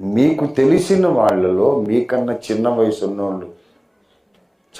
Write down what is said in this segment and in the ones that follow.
మీకు తెలిసిన వాళ్ళలో మీకన్నా చిన్న వయసు ఉన్నోళ్ళు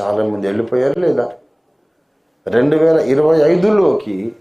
చాలామంది వెళ్ళిపోయారు లేదా? రెండు వేల ఇరవై ఐదులోకి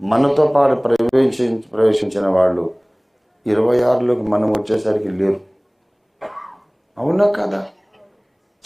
మనతో పాటు ప్రవేశి ప్రవేశించిన వాళ్ళు ఇరవై ఆరులోకి మనం వచ్చేసరికి లేరు. అవునా కదా?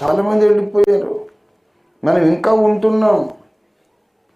చాలామంది వెళ్ళిపోయారు. మనం ఇంకా ఉంటున్నాం.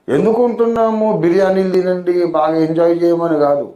ఎందుకు ఉంటున్నాము? బిర్యానీలు తినండి బాగా ఎంజాయ్ చేయమని కాదు.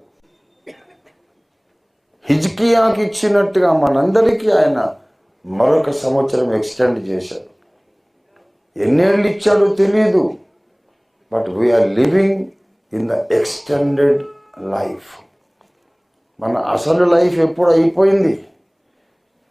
హిజ్కియాకి ఇచ్చినట్టుగా మనందరికీ ఆయన మరొక సంవత్సరం ఎక్స్టెండ్ చేశాడు. ఎన్నేళ్ళు ఇచ్చాడో తెలియదు but we're living in the extended life మన అసలు లైఫ్ ఎప్పుడు అయిపోయింది?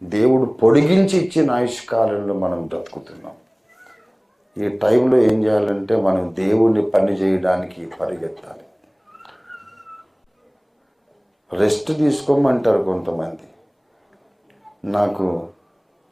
దేవుడు పొడిగించి ఇచ్చిన ఆయుష్కాలంలో మనం బ్రతుకుతున్నాం. ఈ టైంలో ఏం చేయాలంటే మనం దేవుణ్ణి పని చేయడానికి పరిగెత్తాలి. రెస్ట్ తీసుకోమంటారు కొంతమంది. నాకు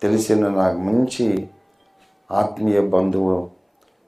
తెలిసిన నాకు మంచి ఆత్మీయ బంధువు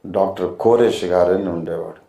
డాక్టర్ కోరేష్ గారని ఉండేవాడు.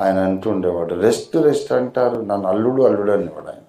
ఆయన అంటూ ఉండేవాడు రెస్ట్ రెస్ట్ అంటారు. నన్ను అల్లుడు అల్లుడు అనేవాడు ఆయన.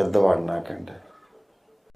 పెద్దవాడు నాకంటే.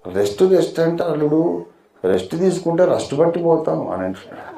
రెస్ట్ రెస్ట్ అంటే అల్లుడు రెస్ట్ తీసుకుంటే రస్ట్ పట్టిపోతాం అని అంటున్నాడు.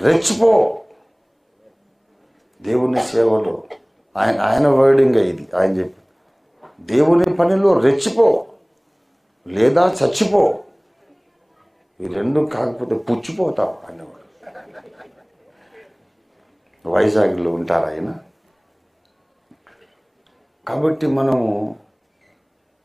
రెచ్చిపో. దేవుని సేవలో ఆయన ఆయన వర్డింగ్ ఇది ఆయన చెప్పి. దేవుని పనిలో రెచ్చిపో. లేదా చచ్చిపో. ఈ రెండు కాకపోతే పుచ్చిపోతావు అనేవాడు. వైజాగ్లో ఉంటారు ఆయన. కాబట్టి మనము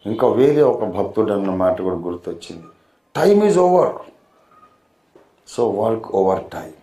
ఇంకా వేరే ఒక భక్తుడు అన్న మాట కూడా గుర్తొచ్చింది. Time is over so work over time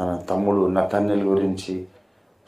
మన తమ్ముడు నతన్యుల గురించి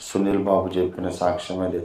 సునీల్ బాబు చెప్పిన సాక్ష్యం అది.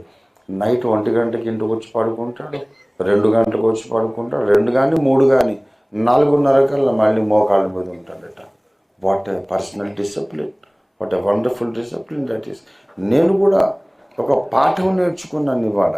నైట్ ఒంటి గంటకి ఇంటికి వచ్చి పడుకుంటాడు రెండు గంటలకు వచ్చి పడుకుంటాడు రెండు కానీ మూడు కానీ నాలుగున్నర కల్లా మళ్ళీ మోకాళ్ళ మీద ఉంటాడట. What a personal discipline what a wonderful discipline that is నేను కూడా ఒక పాఠం నేర్చుకున్నాను ఇవాళ.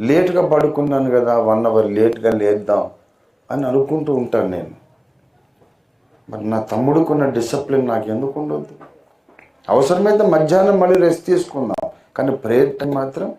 లేట్గా పడుకున్నాను కదా వన్ అవర్ లేట్గా లేద్దాం అని అనుకుంటూ ఉంటాను నేను. మరి నా తమ్ముడుకున్న డిసిప్లిన్ నాకు ఎందుకు ఉండొద్దు? అవసరమైతే మధ్యాహ్నం మళ్ళీ రెస్ట్ తీసుకుందాం. కానీ ప్రేయర్ టైం మాత్రం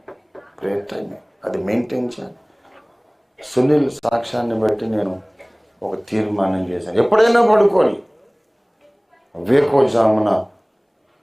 ప్రేయర్ టైమే అది మెయింటైన్ చేయాలి. సునీల్ సాక్ష్యాన్ని బట్టి నేను ఒక తీర్మానం చేశాను. ఎప్పుడైనా పడుకోవాలి. వేకోజామున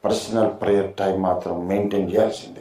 పర్సనల్ ప్రేయర్ టైం మాత్రం మెయింటైన్ చేయాల్సిందే.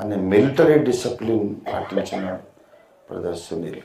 అని మిలిటరీ డిసిప్లిన్ పాటించిన బ్రదర్ సునీల్.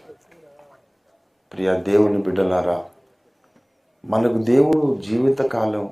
ప్రియ దేవుని బిడ్డలారా మనకు దేవుడు జీవితకాలం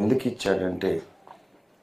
ఎందుకు ఇచ్చాడంటే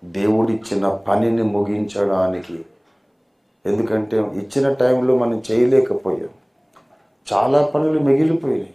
దేవుడు ఇచ్చిన పనిని ముగించడానికి. ఎందుకంటే ఇచ్చిన టైంలో మనం చేయలేకపోయాం. చాలా పనులు మిగిలిపోయినాయి.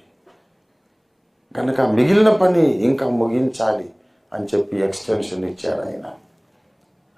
కనుక మిగిలిన పని ఇంకా ముగించాలి అని చెప్పి ఎక్స్టెన్షన్ ఇచ్చాడు ఆయన.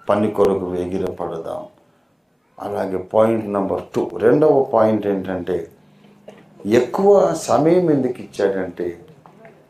పని కొరకు ఎగిరపడదాం అలాగే పాయింట్ నెంబర్ టూ రెండవ పాయింట్ ఏంటంటే ఎక్కువ సమయం ఎందుకు ఇచ్చాడంటే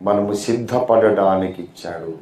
మనము సిద్ధపడడానికి ఇచ్చాడు.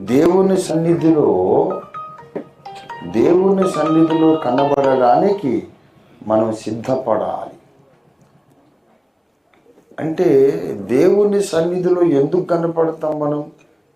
దేవుని సన్నిధిలో దేవుని సన్నిధిలో కనబడడానికి మనం సిద్ధపడాలి. అంటే దేవుని సన్నిధిలో ఎందుకు కనపడతాం మనం?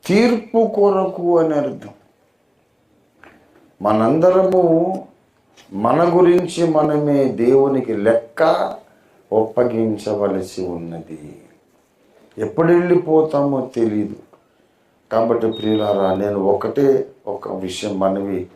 తీర్పు కొరకు అని అర్థం. మనందరము మన గురించి మనమే దేవునికి లెక్క ఒప్పగించవలసి ఉన్నది. ఎప్పుడు వెళ్ళిపోతామో తెలియదు కాబట్టి ప్రియులారా నేను ఒకటే ఒక విషయం మనవి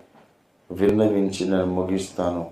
విన్నవించి నేను ముగిస్తాను.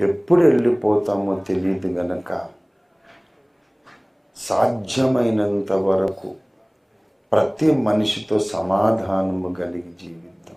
ఎప్పుడు వెళ్ళిపోతామో తెలియదు గనక సాధ్యమైనంత వరకు ప్రతి మనిషితో సమాధానము కలిగి జీవిద్దాం.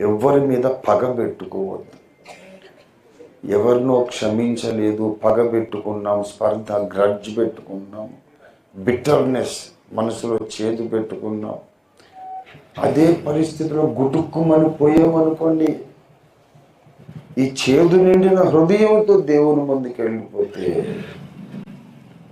ఎవరి మీద పగ పెట్టుకోవద్దు. ఎవరినో క్షమించలేదు పగ పెట్టుకున్నాం స్పర్ధ గ్రడ్జ్ పెట్టుకున్నాము బిటర్నెస్ మనసులో చేదు పెట్టుకున్నాం. అదే పరిస్థితిలో గుటుక్కుమని పోయామనుకోండి ఈ చేదు నిండిన హృదయంతో దేవుని ముందుకు వెళ్ళిపోతే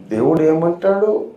దేవుడు ఏమంటాడు?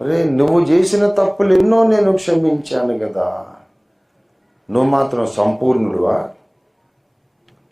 అరే నువ్వు చేసిన తప్పులు ఎన్నో నేను క్షమించాను కదా. నువ్వు మాత్రం సంపూర్ణుడువా?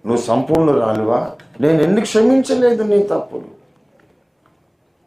నువ్వు సంపూర్ణురాలువా? నేను ఎందుకు క్షమించలేదు నీ తప్పులు?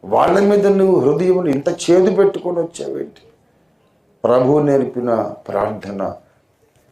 వాళ్ళ మీద నువ్వు హృదయం ఇంత చేదు పెట్టుకొని వచ్చావేంటి? ప్రభు నేర్పిన ప్రార్థన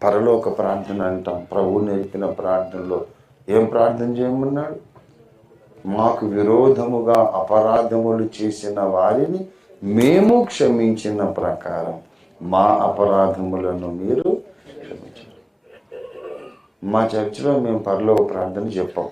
పరలోక ప్రార్థన అంటాం. ప్రభు నేర్పిన ప్రార్థనలో ఏం ప్రార్థన చేయమన్నాడు? మాకు విరోధముగా అపరాధములు చేసిన వారిని మేము క్షమించిన ప్రకారం మా అపరాధములను మీరు క్షమించారు మా చర్చిలో మేము పరలోక ప్రార్థన చెప్పాం.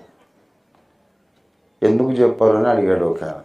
ఎందుకు చెప్పాలని అడిగాడు ఒక ఆయన.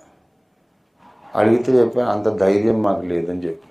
అడిగితే చెప్పాను అంత ధైర్యం మాకు లేదని చెప్పిన.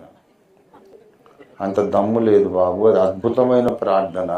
అంత దమ్ము లేదు బాబు అది అద్భుతమైన ప్రార్థన.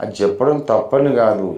అది చెప్పడం తప్పని కాదు.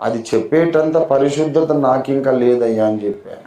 అది చెప్పేటంత పరిశుద్ధత నాకు ఇంకా లేదయ్యా అని చెప్పాను.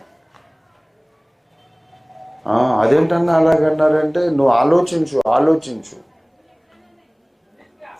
అదేంటన్నా అలాగన్నారంటే నువ్వు ఆలోచించు ఆలోచించు.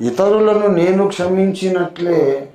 ఇతరులను నేను క్షమించినట్లే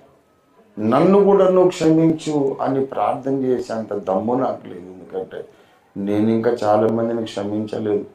నన్ను కూడా నువ్వు క్షమించు అని ప్రార్థన చేసేంత దమ్ము నాకు లేదు. ఎందుకంటే నేను ఇంకా చాలామందిని క్షమించలేదు.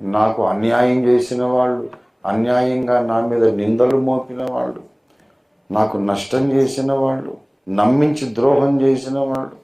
నాకు అన్యాయం చేసిన వాళ్ళు అన్యాయంగా నా మీద నిందలు మోపిన వాళ్ళు నాకు నష్టం చేసిన వాళ్ళు నమ్మించి ద్రోహం చేసిన వాళ్ళు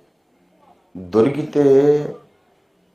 దొరికితే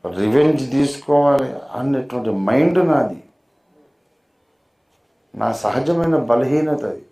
రివెంజ్ తీసుకోవాలి అన్నటువంటి మైండ్ నాది. నా సహజమైన బలహీనత అది.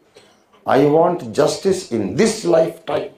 I want justice in this life time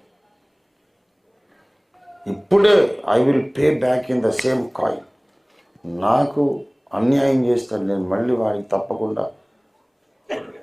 ఇప్పుడే I will pay back in the same coin నాకు అన్యాయం చేస్తాను నేను మళ్ళీ వారికి తప్పకుండా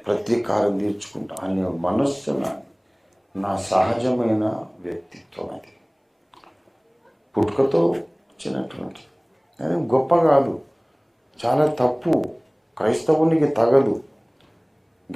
ప్రతీకారం తీర్చుకుంటా అనే మనస్సు నా నా సహజమైన వ్యక్తిత్వం అది. పుట్టుకతో వచ్చినటువంటి అది గొప్ప కాదు. చాలా తప్పు. క్రైస్తవునికి తగదు.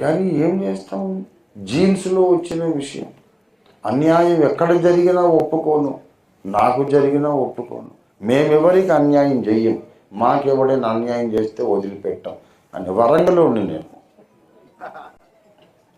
కానీ ఏం చేస్తాం? జీన్స్లో వచ్చిన విషయం. అన్యాయం ఎక్కడ జరిగినా ఒప్పుకోను. నాకు జరిగినా ఒప్పుకోను. మేమెవరికి అన్యాయం చెయ్యం మాకెవడైనా అన్యాయం చేస్తే వదిలిపెట్టాం అని వరంగల్ ఉండి నేను.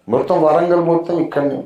మొత్తం వరంగల్ మొత్తం ఇక్కడనే.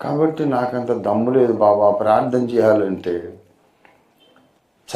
కాబట్టి నాకంత దమ్ము లేదు బాబా ప్రార్థన చేయాలంటే.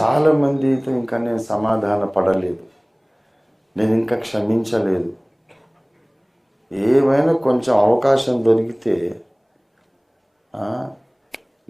చాలామందితో ఇంకా నేను సమాధాన పడలేదు. నేను ఇంకా క్షమించలేదు. ఏమైనా కొంచెం అవకాశం దొరికితే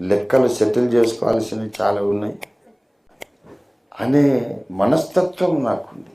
లెక్కలు సెటిల్ చేసుకోవాల్సినవి చాలా ఉన్నాయి. అనే మనస్తత్వం నాకుంది.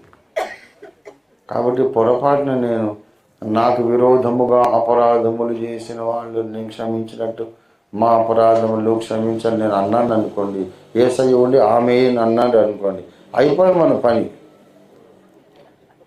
కాబట్టి పొరపాటున నేను నాకు విరోధముగా అపరాధములు చేసిన వాళ్ళు నేను క్షమించినట్టు మా అపరాధములు క్షమించని నేను అన్నాను అనుకోండి ఏసై ఉండి ఆమె అన్నాడు అనుకోండి అయిపోయి మన పని.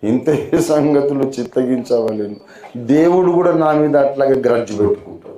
ఇంతే సంగతులు చిత్తగించవలేను. దేవుడు కూడా నా మీద అట్లాగే గ్రడ్జ్ పెట్టుకుంటాడు.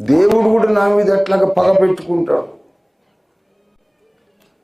దేవుడు కూడా నా మీద అట్లాగా పగ పెట్టుకుంటాడు?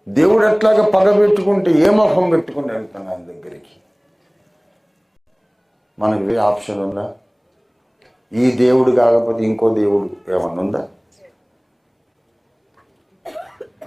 దేవుడు అట్లాగా పగ పెట్టుకుంటే ఏ మొహం పెట్టుకుని వెళ్తాను ఆయన దగ్గరికి? మనకి వేరే ఆప్షన్ ఉందా? ఈ దేవుడు కాకపోతే ఇంకో దేవుడు ఏమన్నా ఉందా?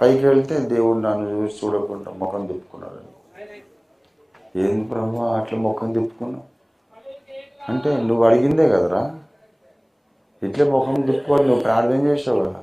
పైకి వెళ్తే దేవుడు నన్ను చూసి చూడకుండా ముఖం తిప్పుకున్నాడు. ఏంది ప్రభు అట్లా ముఖం తిప్పుకున్నావు? అంటే నువ్వు అడిగిందే కదరా? ఇట్లే ముఖం తిప్పుకొని నువ్వు ప్రార్థన చేసావు కదా.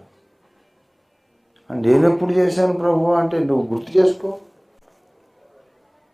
నేను ఎప్పుడు చేశాను ప్రభు అంటే నువ్వు గుర్తు చేసుకో.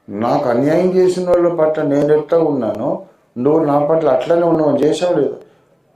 నాకు అన్యాయం చేసిన వాళ్ళ పట్ల నేను ఎట్లా ఉన్నానో నువ్వు నా పట్ల అట్లనే ఉన్నావు చేసావు లేదు.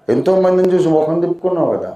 ఎంతో మందిని చూసి ముఖం తిప్పుకున్నావు కదా.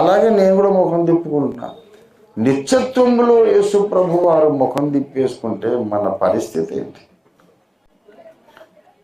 అలాగే నేను కూడా ముఖం తిప్పుకుంటున్నా. నిత్యత్వంలో యేసు ప్రభు వారు ముఖం తిప్పేసుకుంటే మన పరిస్థితి ఏంటి?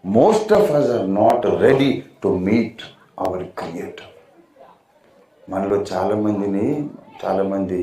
Most of us are not ready to meet our creator మనలో చాలామందిని చాలామంది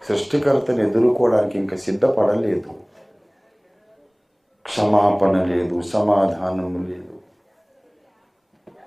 సృష్టికర్తను ఎదుర్కోవడానికి ఇంకా సిద్ధపడలేదు. క్షమాపణ లేదు సమాధానం లేదు.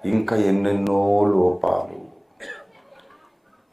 ఇంకా ఎన్నెన్నో లోపాలు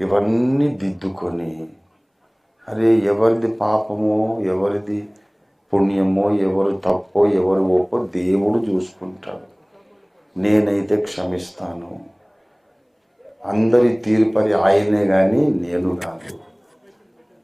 ఇవన్నీ దిద్దుకొని అరే ఎవరిది పాపమో ఎవరిది పుణ్యమో ఎవరు తప్పో ఎవరు ఒప్పో దేవుడు చూసుకుంటాడు. నేనైతే క్షమిస్తాను. అందరి తీర్పరి ఆయనే కానీ నేను కాదు.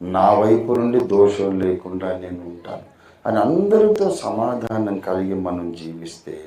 నా వైపు నుండి దోషం లేకుండా నేను ఉంటాను. అని అందరితో సమాధానం కలిగి మనం జీవిస్తే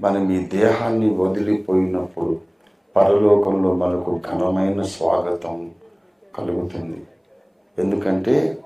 మనం ఈ దేహాన్ని వదిలిపోయినప్పుడు పరలోకంలో మనకు ఘనమైన స్వాగతం కలుగుతుంది. ఎందుకంటే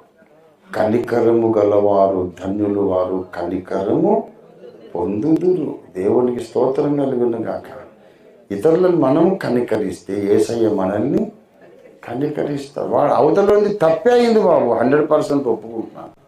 కనికరము గలవారు ధన్యులు వారు కనికరము పొందుదురు. దేవునికి స్తోత్రం కలుగును గాక. ఇతరులను మనం కనికరిస్తే ఏసయ్య మనల్ని కనికరిస్తారు వాడు అవతలోంది తప్పే అయింది బాబు. హండ్రెడ్ పర్సెంట్ ఒప్పుకుంటున్నాను.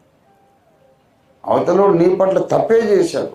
అవతలోడు నీ పట్ల తప్పే చేశాడు.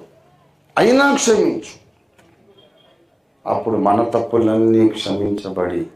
అయినా క్షమించు. అప్పుడు మన తప్పులన్నీ క్షమించబడి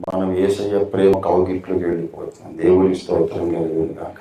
మనం ఏసయ్య ప్రేమ కౌగిట్లోకి వెళ్ళిపోతాం దేవుని స్తోత్రం కలిగింది కాక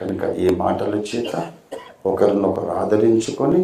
కనుక ఈ మాటల చేత ఒకరినొకరు ఆదరించుకొని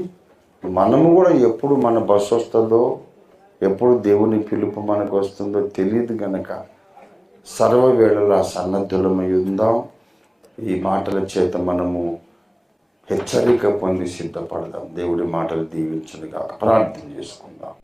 మనము కూడా ఎప్పుడు మన బస్సు వస్తుందో ఎప్పుడు దేవుని పిలుపు మనకు వస్తుందో తెలియదు గనక సర్వవేళలా సన్నద్ధులమై ఉందాం. ఈ మాటల చేత మనము హెచ్చరిక పొంది సిద్ధపడదాం. దేవుడి మాటలు దీవించునుగా ప్రార్థన చేసుకుందాం.